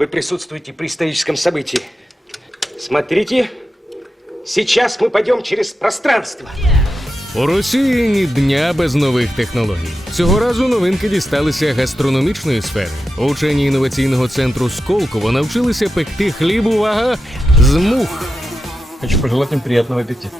вы присутствуете при историческом событии. Смотрите, сейчас мы пойдем через пространство. У Росії ні дня без нових технологій. Цього разу новинки дісталися гастрономічної сфери. Учені інноваційного центру Сколково навчилися пекти хліб, увага, з мух. Хочу пожелать им приятного аппетита.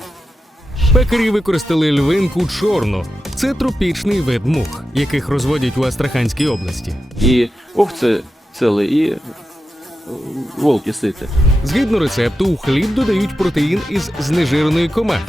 Пекарі використали львинку чорну. Це тропічний вид мух, яких розводять у Астраханській області. І овці цілі, і е, волки ситі. Згідно рецепту, у хліб додають протеїн із знежиреної комахи.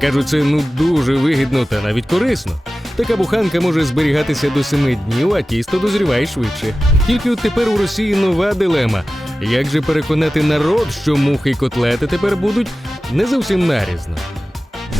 Кажуть, це ну дуже вигідно та навіть корисно. Така буханка може зберігатися до семи днів, а тісто дозріває швидше. Тільки от тепер у Росії нова дилема. Як же переконати народ, що мухи й котлети тепер будуть не зовсім нарізно?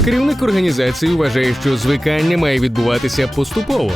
Керівник організації вважає, що звикання має відбуватися поступово.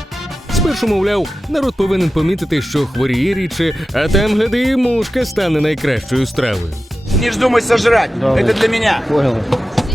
Спершу, мовляв, народ повинен помітити, що хворіє рідше, а там, гади, мушка стане найкращою стравою. Не вздумай сожрать. Это для меня.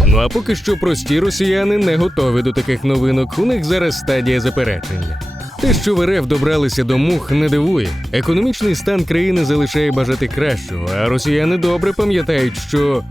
Ну а поки що прості росіяни не готові до таких новинок. У них зараз стадія заперечення. Те, що в РФ добралися до мух, не дивує. Економічний стан країни залишає бажати кращого, а росіяни добре пам'ятають, що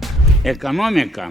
Экономика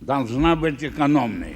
должна быть экономной.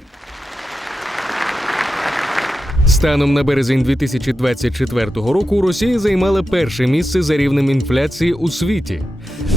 станом на березень 2024 року Росія займала перше місце за рівнем інфляції у світі.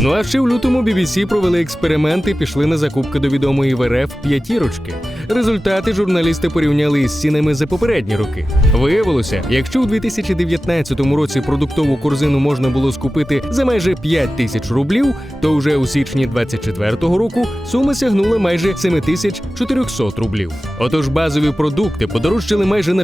Ну а ще в лютому BBC провели експеримент і пішли на закупки до відомої в п'ятірочки. Результати журналісти порівняли із цінами за попередні роки. Виявилося, якщо у 2019 році продуктову корзину можна було скупити за майже 5 тисяч рублів, то вже у січні 2024 року сума сягнула майже 7400 рублів. Отож базові продукти подорожчали майже на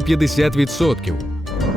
50%.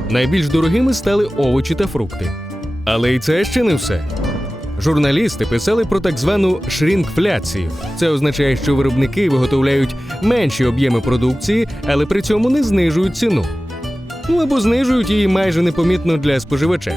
Найбільш дорогими стали овочі та фрукти. Але й це ще не все. Журналісти писали про так звану шрінкфляцію. Це означає, що виробники виготовляють менші об'єми продукції, але при цьому не знижують ціну. Ну або знижують її майже непомітно для споживача.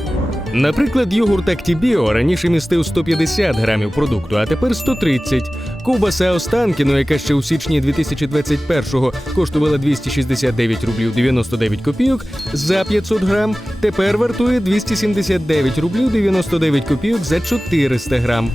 Наприклад, йогурт Актібіо раніше містив 150 грамів продукту, а тепер 130. Ковбаса Останкіно, яка ще у січні 2021-го коштувала 269 рублів 99 копійок за 500 грам, тепер вартує 279 рублів 99 копійок за 400 грам.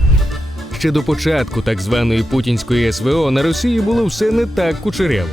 Ще до початку так званої путінської СВО на Росії було все не так кучеряво.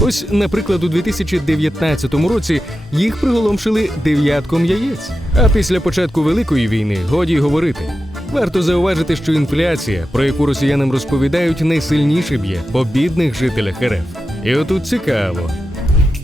Ось, наприклад, у 2019 році їх приголомшили дев'ятком яєць. А після початку Великої війни годі говорити. Варто зауважити, що інфляція, про яку росіянам розповідають, найсильніше б'є по бідних жителях РФ. І отут цікаво.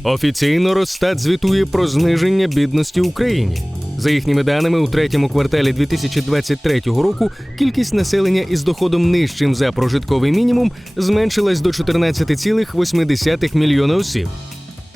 Офіційно Росстат звітує про зниження бідності в Україні. За їхніми даними, у третьому кварталі 2023 року кількість населення із доходом нижчим за прожитковий мінімум зменшилась до 14,8 мільйона осіб.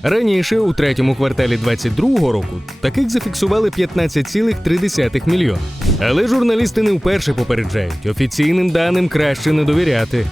Раніше, у третьому кварталі 2022 року, таких зафіксували 15,3 мільйона. Але журналісти не вперше попереджають, офіційним даним краще не довіряти.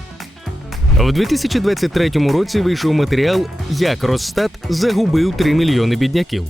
В 2023 році вийшов матеріал Як Росстат загубив 3 мільйони бідняків.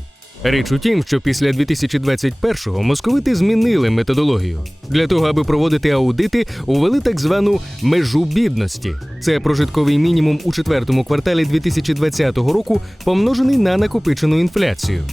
Річ у тім, що після 2021-го московити змінили методологію. Для того, аби проводити аудити, увели так звану межу бідності. Це прожитковий мінімум у четвертому кварталі 2020 року, помножений на накопичену інфляцію.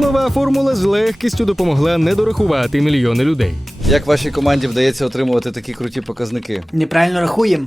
Нова формула з легкістю допомогла не дорахувати мільйони людей. Як вашій команді вдається отримувати такі круті показники? Неправильно рахуємо.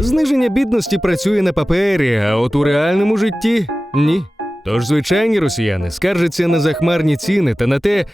Зниження бідності працює на папері, а от у реальному житті ні. Тож звичайні росіяни скаржаться на захмарні ціни та на те,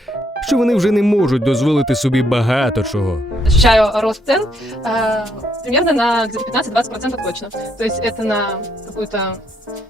що вони вже не можуть дозволити собі багато чого. ощущаю рост цен э, примерно на где-то 15-20% точно. То есть это на какую-то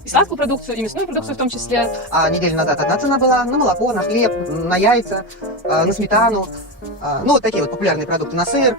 и сладкую продукцию, и мясную продукцию в том числе. А неделю назад одна цена была на молоко, на хлеб, на яйца, а, на сметану. А, Ну, вот такие вот популярные продукты, на сыр.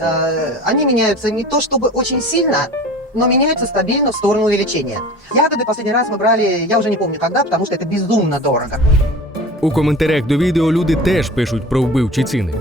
А, Они меняются не то чтобы очень сильно, но меняются стабильно в сторону увеличения. Ягоды последний раз мы брали, я уже не помню когда, потому что это безумно дорого. У коментарях до відео люди теж пишуть про вбивчі ціни.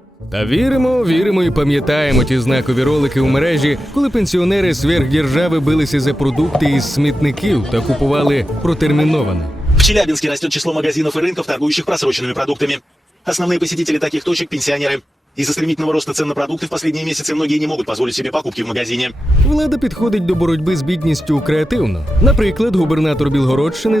Та віримо, віримо і пам'ятаємо ті знакові ролики у мережі, коли пенсіонери сверхдержави билися за продукти із смітників та купували протерміноване. В Челябинске растет число магазинов и рынков, торгующих просроченными продуктами. Основные посетители таких точек – пенсионеры. Из-за стремительного роста цен на продукты в последние месяцы многие не могут позволить себе покупки в магазине. Влада підходить до боротьби з бідністю креативно. Наприклад, губернатор Білгородщини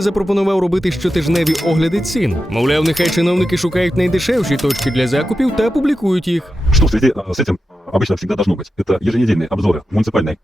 запропонував робити щотижневі огляди цін. Мовляв, нехай чиновники шукають найдешевші точки для закупів та публікують їх. Что в связи э, с этим обычно всегда должно быть? Это еженедельные обзоры в муниципальной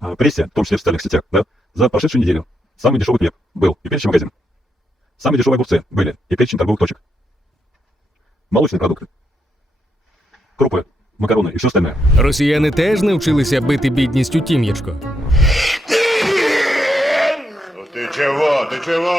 э, прессе, в том числе в социальных сетях, да? За прошедшую неделю самый дешевый хлеб был и перечень магазин. Самые дешевые огурцы были и перечень торговых точек. Молочные продукты. Крупы, макароны и все остальное. Росіяни теж навчилися бити бідністю тім'ячко. Ты чего? Ты чего?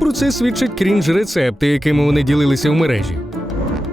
Про це свідчать крінж-рецепти, якими вони ділилися в мережі.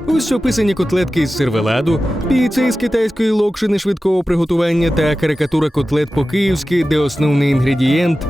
Ось описані котлетки із сервеладу, піца із китайської локшини швидкого приготування та карикатура котлет по-київськи, де основний інгредієнт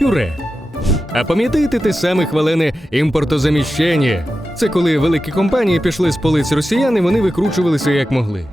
пюре. А пам'ятаєте те саме хвалене імпортозаміщення? Це коли великі компанії пішли з полиць росіян, і вони викручувалися як могли.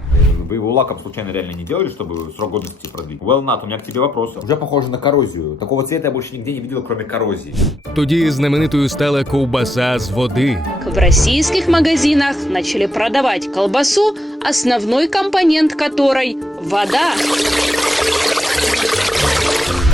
Его лаком случайно реально не делали, чтобы срок годности продлить? Well, Nat, у меня к тебе вопрос. Уже похоже на коррозию. Такого цвета я больше нигде не видел, кроме коррозии. Тоді знаменитою стала ковбаса з води. В российских магазинах начали продавать колбасу, основной компонент которой – вода.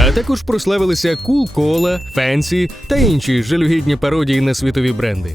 А також прославилися Кул Кола, Фенсі та інші жалюгідні пародії на світові бренди.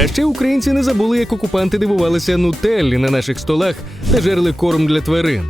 А ще українці не забули, як окупанти дивувалися нутеллі на наших столах та жерли корм для тварин.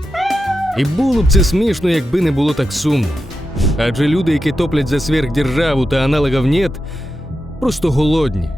І було б це смішно, якби не було так сумно. Адже люди, які топлять за сверхдержаву та аналогів нет, просто голодні.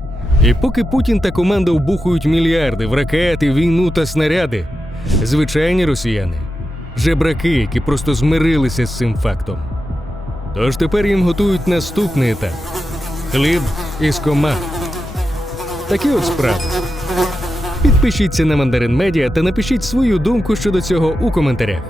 І поки Путін та команда вбухують мільярди в ракети, війну та снаряди, звичайні росіяни жебраки, які просто змирилися з цим фактом. Тож тепер їм готують наступний етап хліб із комах. Такі от справи. Підпишіться на Мандарин Медіа та напишіть свою думку щодо цього у коментарях.